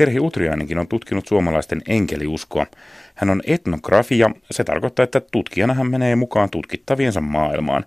Terhi Utriainenkin on tutkinut suomalaisten enkeliuskoa. Hän on etnografia, se tarkoittaa, että tutkijana hän menee mukaan tutkittaviensa maailmaan.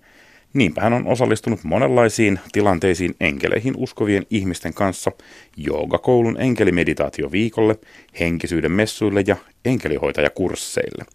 Niinpä hän on osallistunut monenlaisiin tilanteisiin enkeleihin uskovien ihmisten kanssa, joogakoulun enkelimeditaatioviikolle, henkisyyden messuille ja enkelihoitajakursseille.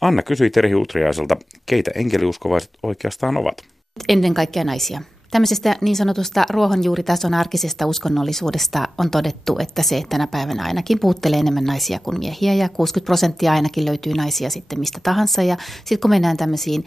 Anna kysyi Terhi Utriaiselta, keitä enkeliuskovaiset oikeastaan ovat. Ennen kaikkea naisia. Tämmöisestä niin sanotusta ruohonjuuritason arkisesta uskonnollisuudesta on todettu, että se tänä päivänä ainakin puuttelee enemmän naisia kuin miehiä ja 60 prosenttia ainakin löytyy naisia sitten mistä tahansa. Ja sitten kun mennään tämmöisiin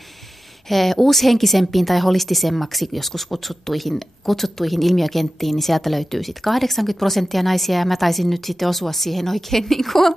uushenkisempiin tai holistisemmaksi joskus kutsuttuihin, kutsuttuihin ilmiökenttiin, niin sieltä löytyy sitten 80 prosenttia naisia ja mä taisin nyt sitten osua siihen oikein niin kuin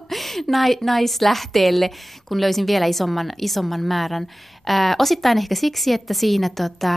naislähteelle, kun löysin vielä isomman, isomman määrän. Ää, osittain ehkä siksi, että siinä tota,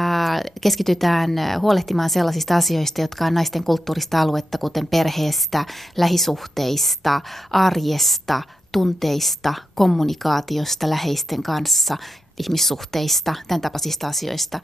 keskitytään huolehtimaan sellaisista asioista, jotka on naisten kulttuurista aluetta, kuten perheestä, lähisuhteista, arjesta, tunteista, kommunikaatiosta läheisten kanssa ihmissuhteista, tämän tapaisista asioista.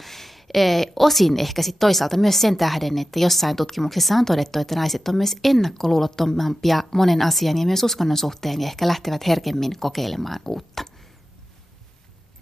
Osin ehkä sitten toisaalta myös sen tähden, että jossain tutkimuksessa on todettu, että naiset on myös ennakkoluulottomampia monen asian ja myös uskonnon suhteen ja ehkä lähtevät herkemmin kokeilemaan uutta.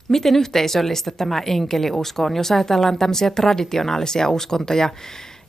Miten yhteisöllistä tämä enkeliusko on? Jos ajatellaan tämmöisiä traditionaalisia uskontoja,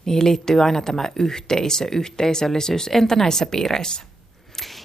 niihin liittyy aina tämä yhteisö, yhteisöllisyys. Entä näissä piireissä?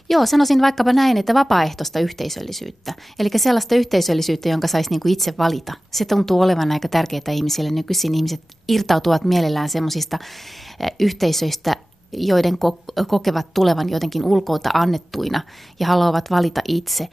Joo, sanoisin vaikkapa näin, että vapaaehtoista yhteisöllisyyttä. Eli sellaista yhteisöllisyyttä, jonka saisi niin kuin itse valita. Se tuntuu olevan aika tärkeää ihmisille. Nykyisin ihmiset irtautuvat mielellään semmoisista yhteisöistä, joiden kokevat tulevan jotenkin ulkoilta annettuina ja haluavat valita itse.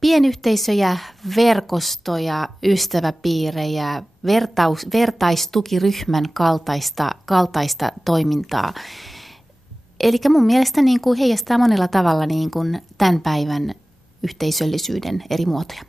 Pienyhteisöjä, verkostoja, ystäväpiirejä, vertaus, vertaistukiryhmän kaltaista, kaltaista toimintaa – Eli mun mielestä niin kuin heijastaa monella tavalla niin kuin tämän päivän yhteisöllisyyden eri muotoja.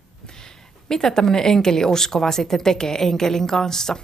Mitä tämmöinen enkeliuskova sitten tekee enkelin kanssa?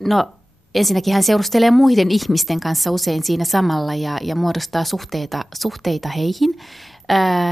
No ensinnäkin hän seurustelee muiden ihmisten kanssa usein siinä samalla ja, ja muodostaa suhteita, suhteita heihin.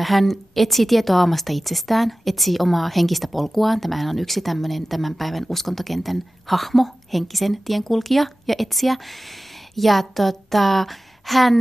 Hän etsii tietoa omasta itsestään, etsii omaa henkistä polkuaan. Tämähän on yksi tämmöinen tämän päivän uskontokentän hahmo, henkisen tienkulkija ja etsiä. Ja tota, hän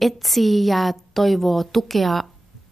etsii ja toivoo tukea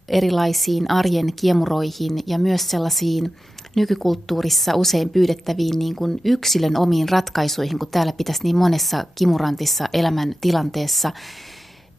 erilaisiin arjen kiemuroihin ja myös sellaisiin nykykulttuurissa usein pyydettäviin niin kuin yksilön omiin ratkaisuihin, kun täällä pitäisi niin monessa kimurantissa elämän tilanteessa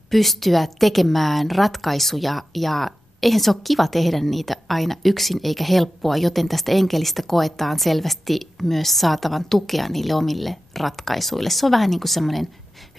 pystyä tekemään ratkaisuja ja eihän se ole kiva tehdä niitä aina yksin eikä helppoa, joten tästä enkelistä koetaan selvästi myös saatavan tukea niille omille ratkaisuille. Se on vähän niin kuin semmoinen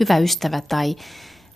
hyvä ystävä tai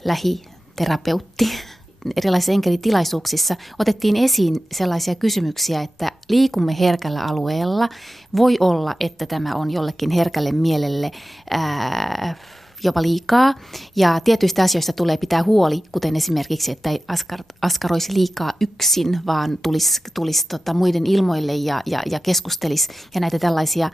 lähiterapeutti erilaisissa enkelitilaisuuksissa otettiin esiin sellaisia kysymyksiä, että liikumme herkällä alueella. Voi olla, että tämä on jollekin herkälle mielelle ää, jopa liikaa. Ja tietyistä asioista tulee pitää huoli, kuten esimerkiksi, että ei askar, askaroisi liikaa yksin, vaan tulisi, tulisi tota muiden ilmoille ja, ja, ja keskustelisi. Ja näitä tällaisia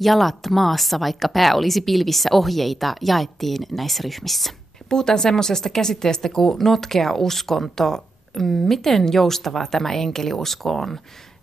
jalat maassa, vaikka pää olisi pilvissä ohjeita, jaettiin näissä ryhmissä. Puhutaan semmoisesta käsitteestä kuin notkea uskonto. Miten joustavaa tämä enkeliusko on?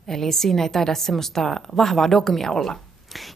Eli siinä ei taida semmoista vahvaa dogmia olla.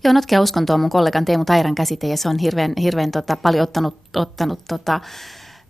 Joo, notkea uskonto on mun kollegan Teemu Tairan käsite ja se on hirveän, hirveän tota, paljon ottanut, ottanut tota,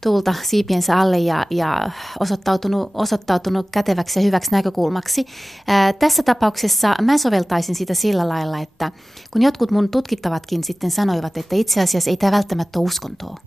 tuulta siipiensä alle ja, ja osoittautunut, osoittautunut käteväksi ja hyväksi näkökulmaksi. Ää, tässä tapauksessa mä soveltaisin sitä sillä lailla, että kun jotkut mun tutkittavatkin sitten sanoivat, että itse asiassa ei tämä välttämättä ole uskontoa,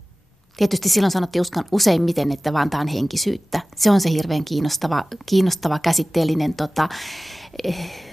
Tietysti silloin sanottiin uskon useimmiten, että vaan tämä on henkisyyttä. Se on se hirveän kiinnostava, kiinnostava käsitteellinen tota,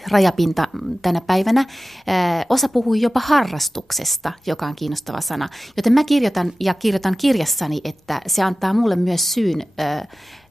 rajapinta tänä päivänä. Eh, osa puhui jopa harrastuksesta, joka on kiinnostava sana. Joten mä kirjoitan ja kirjoitan kirjassani, että se antaa mulle myös syyn eh,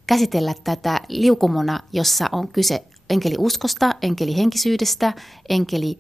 käsitellä tätä liukumona, jossa on kyse enkeliuskosta, enkelihenkisyydestä, enkeli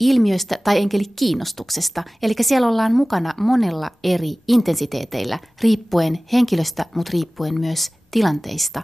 ilmiöstä tai enkelikiinnostuksesta. Eli siellä ollaan mukana monella eri intensiteeteillä, riippuen henkilöstä, mutta riippuen myös tilanteista.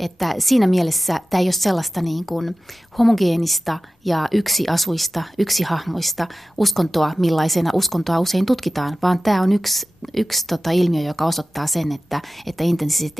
Että siinä mielessä tämä ei ole sellaista niin kuin homogeenista ja yksi asuista, yksi hahmoista uskontoa, millaisena uskontoa usein tutkitaan, vaan tämä on yksi, yksi tota ilmiö, joka osoittaa sen, että, että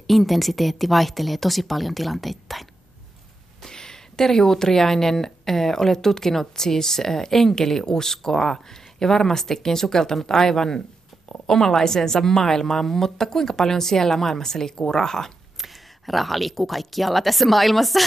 intensiteetti vaihtelee tosi paljon tilanteittain. Terhi Utriainen, olet tutkinut siis enkeliuskoa ja varmastikin sukeltanut aivan omanlaisensa maailmaan, mutta kuinka paljon siellä maailmassa liikkuu raha? Raha liikkuu kaikkialla tässä maailmassa.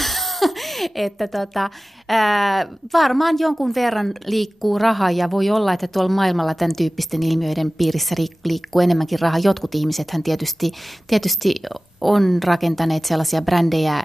että tota, ää, varmaan jonkun verran liikkuu raha ja voi olla, että tuolla maailmalla tämän tyyppisten ilmiöiden piirissä liikkuu enemmänkin rahaa. Jotkut ihmisethän tietysti, tietysti on rakentaneet sellaisia brändejä,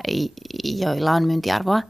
joilla on myyntiarvoa.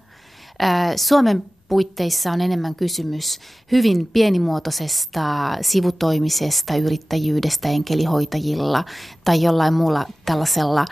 Ää, Suomen puitteissa on enemmän kysymys hyvin pienimuotoisesta sivutoimisesta yrittäjyydestä enkelihoitajilla tai jollain muulla tällaisella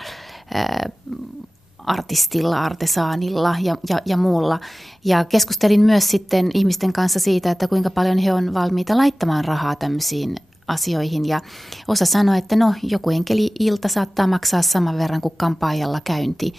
artistilla, artesaanilla ja, ja, ja muulla. Ja keskustelin myös sitten ihmisten kanssa siitä, että kuinka paljon he on valmiita laittamaan rahaa tämmöisiin asioihin. Ja osa sanoi, että no joku enkeli-ilta saattaa maksaa saman verran kuin kampaajalla käynti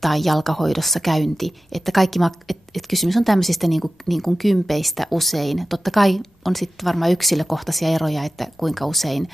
tai jalkahoidossa käynti. Että kaikki, et, et kysymys on tämmöisistä niin kuin, niin kuin kympeistä usein. Totta kai on sitten varmaan yksilökohtaisia eroja, että kuinka usein,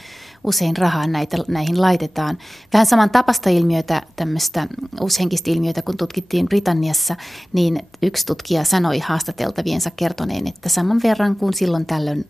usein rahaa näitä, näihin laitetaan. Vähän saman tapasta ilmiötä, tämmöistä uushenkistä ilmiötä, kun tutkittiin Britanniassa, niin yksi tutkija sanoi haastateltaviensa kertoneen, että saman verran kuin silloin tällöin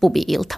pubi-ilta.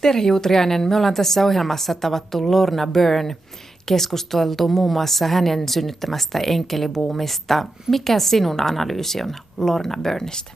Terhi Juutriainen, me ollaan tässä ohjelmassa tavattu Lorna Byrne keskusteltu muun muassa hänen synnyttämästä enkelibuumista. Mikä sinun analyysi on Lorna Burnista?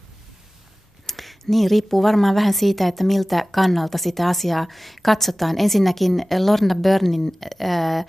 Niin, riippuu varmaan vähän siitä, että miltä kannalta sitä asiaa katsotaan. Ensinnäkin Lorna Burnin äh,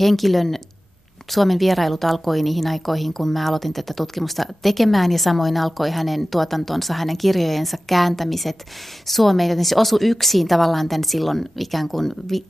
henkilön Suomen vierailut alkoi niihin aikoihin, kun mä aloitin tätä tutkimusta tekemään ja samoin alkoi hänen tuotantonsa, hänen kirjojensa kääntämiset Suomeen, joten se osui yksin tavallaan tämän silloin ikään kuin vi,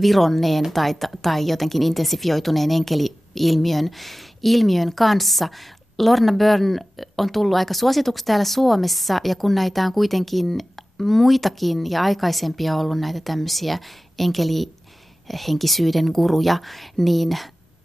vironneen tai, tai jotenkin intensifioituneen enkeli-ilmiön ilmiön kanssa. Lorna Byrne on tullut aika suosituksi täällä Suomessa ja kun näitä on kuitenkin muitakin ja aikaisempia ollut näitä tämmöisiä enkelihenkisyyden guruja, niin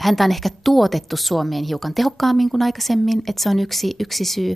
häntä on ehkä tuotettu Suomeen hiukan tehokkaammin kuin aikaisemmin, että se on yksi, yksi syy.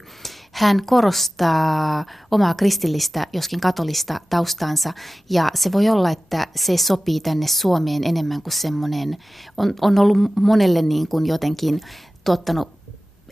Hän korostaa omaa kristillistä, joskin katolista taustaansa, ja se voi olla, että se sopii tänne Suomeen enemmän kuin semmoinen, on, on ollut monelle niin kuin jotenkin tuottanut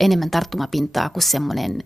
enemmän tarttumapintaa kuin semmoinen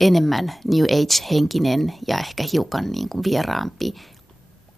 enemmän New Age-henkinen ja ehkä hiukan niin kuin vieraampi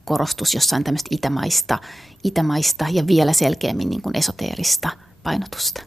korostus jossain tämmöistä itämaista, itämaista ja vielä selkeämmin niin kuin esoteerista painotusta.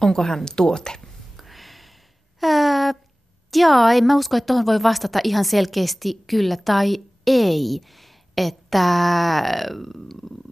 Onko hän tuote? Ää, jaa, en mä usko, että tuohon voi vastata ihan selkeästi kyllä tai ei. Että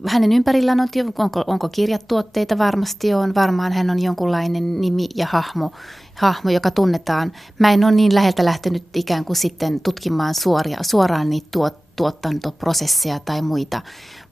hänen ympärillään on, onko, onko kirjatuotteita varmasti on, varmaan hän on jonkunlainen nimi ja hahmo, hahmo, joka tunnetaan. Mä en ole niin läheltä lähtenyt ikään kuin sitten tutkimaan suoria, suoraan niitä tuotteita tuotantoprosesseja tai muita,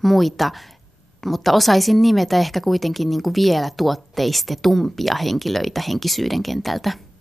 muita mutta osaisin nimetä ehkä kuitenkin niin kuin vielä tuotteistetumpia henkilöitä henkisyyden kentältä.